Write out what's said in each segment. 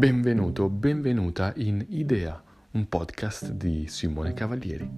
Benvenuto, benvenuta in Idea, un podcast di Simone Cavalieri.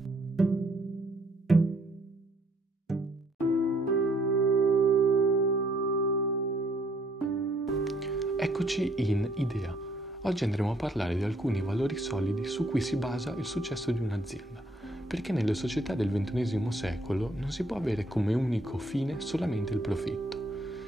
Eccoci in Idea. Oggi andremo a parlare di alcuni valori solidi su cui si basa il successo di un'azienda, perché nelle società del XXI secolo non si può avere come unico fine solamente il profitto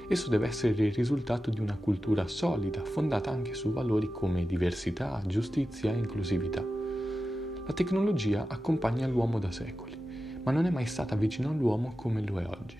Esso deve essere il risultato di una cultura solida, fondata anche su valori come diversità, giustizia e inclusività. La tecnologia accompagna l'uomo da secoli, ma non è mai stata vicino all'uomo come lo è oggi.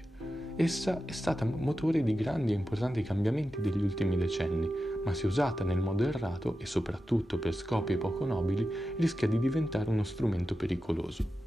Essa è stata motore di grandi e importanti cambiamenti degli ultimi decenni, ma se usata nel modo errato e soprattutto per scopi poco nobili, rischia di diventare uno strumento pericoloso.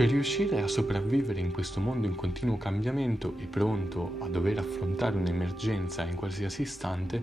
Per riuscire a sopravvivere in questo mondo in continuo cambiamento e pronto a dover affrontare un'emergenza in qualsiasi istante,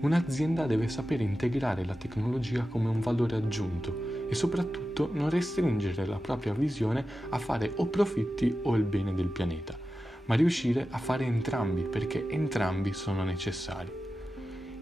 un'azienda deve sapere integrare la tecnologia come un valore aggiunto e soprattutto non restringere la propria visione a fare o profitti o il bene del pianeta, ma riuscire a fare entrambi perché entrambi sono necessari.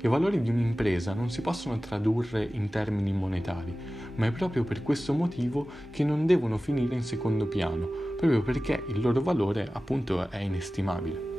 I valori di un'impresa non si possono tradurre in termini monetari, ma è proprio per questo motivo che non devono finire in secondo piano, proprio perché il loro valore appunto è inestimabile.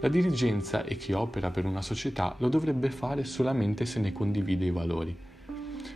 La dirigenza e chi opera per una società lo dovrebbe fare solamente se ne condivide i valori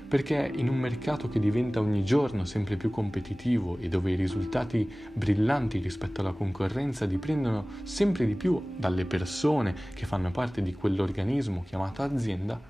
perché in un mercato che diventa ogni giorno sempre più competitivo e dove i risultati brillanti rispetto alla concorrenza dipendono sempre di più dalle persone che fanno parte di quell'organismo chiamato azienda,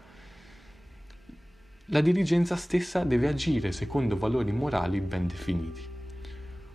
la dirigenza stessa deve agire secondo valori morali ben definiti.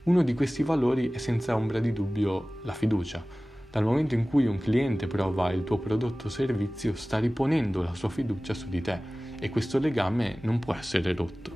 Uno di questi valori è senza ombra di dubbio la fiducia. Dal momento in cui un cliente prova il tuo prodotto o servizio, sta riponendo la sua fiducia su di te e questo legame non può essere rotto.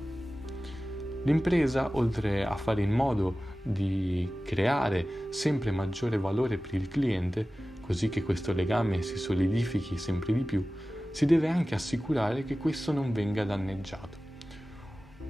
L'impresa, oltre a fare in modo di creare sempre maggiore valore per il cliente, così che questo legame si solidifichi sempre di più, si deve anche assicurare che questo non venga danneggiato.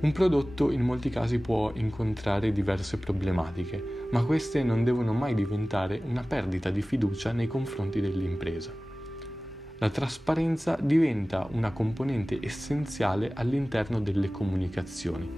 Un prodotto in molti casi può incontrare diverse problematiche, ma queste non devono mai diventare una perdita di fiducia nei confronti dell'impresa la trasparenza diventa una componente essenziale all'interno delle comunicazioni.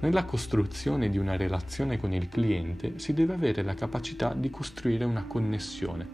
Nella costruzione di una relazione con il cliente si deve avere la capacità di costruire una connessione.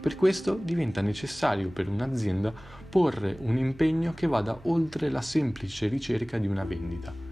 Per questo diventa necessario per un'azienda porre un impegno che vada oltre la semplice ricerca di una vendita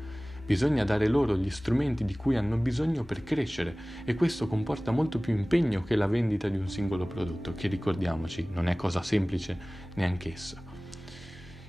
Bisogna dare loro gli strumenti di cui hanno bisogno per crescere e questo comporta molto più impegno che la vendita di un singolo prodotto, che ricordiamoci non è cosa semplice neanch'essa.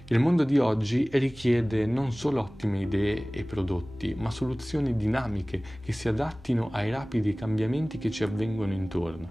Il mondo di oggi richiede non solo ottime idee e prodotti, ma soluzioni dinamiche che si adattino ai rapidi cambiamenti che ci avvengono intorno.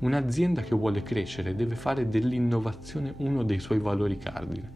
Un'azienda che vuole crescere deve fare dell'innovazione uno dei suoi valori cardine,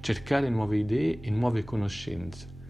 cercare nuove idee e nuove conoscenze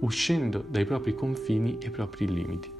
uscendo dai propri confini e propri limiti.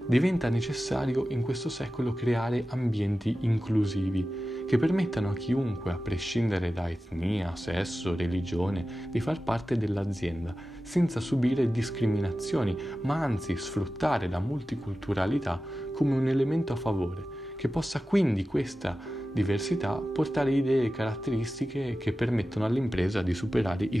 Diventa necessario in questo secolo creare ambienti inclusivi che permettano a chiunque, a prescindere da etnia, sesso, religione, di far parte dell'azienda senza subire discriminazioni, ma anzi sfruttare la multiculturalità come un elemento a favore, che possa quindi questa diversità portare idee e caratteristiche che permettono all'impresa di superare i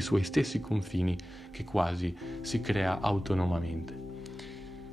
suoi stessi confini che quasi si crea autonomamente.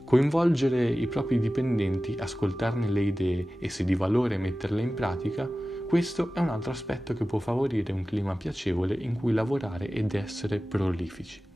Coinvolgere i propri dipendenti, ascoltarne le idee e se di valore metterle in pratica, questo è un altro aspetto che può favorire un clima piacevole in cui lavorare ed essere prolifici.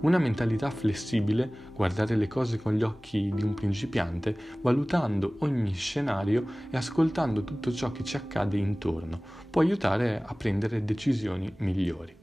Una mentalità flessibile, guardare le cose con gli occhi di un principiante, valutando ogni scenario e ascoltando tutto ciò che ci accade intorno, può aiutare a prendere decisioni migliori.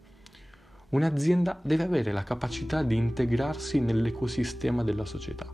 Un'azienda deve avere la capacità di integrarsi nell'ecosistema della società,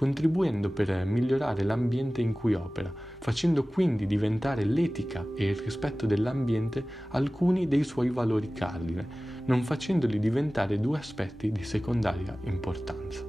contribuendo per migliorare l'ambiente in cui opera, facendo quindi diventare l'etica e il rispetto dell'ambiente alcuni dei suoi valori cardine, non facendoli diventare due aspetti di secondaria importanza.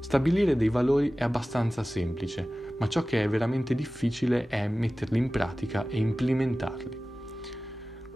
Stabilire dei valori è abbastanza semplice, ma ciò che è veramente difficile è metterli in pratica e implementarli.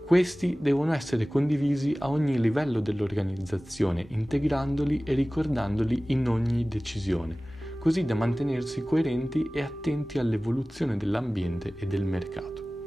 Questi devono essere condivisi a ogni livello dell'organizzazione, integrandoli e ricordandoli in ogni decisione, così da mantenersi coerenti e attenti all'evoluzione dell'ambiente e del mercato.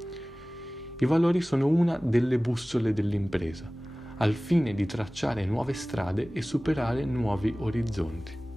I valori sono una delle bussole dell'impresa, al fine di tracciare nuove strade e superare nuovi orizzonti.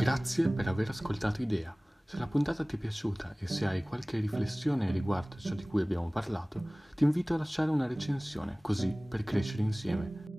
Grazie per aver ascoltato Idea. Se la puntata ti è piaciuta e se hai qualche riflessione riguardo ciò di cui abbiamo parlato, ti invito a lasciare una recensione, così per crescere insieme.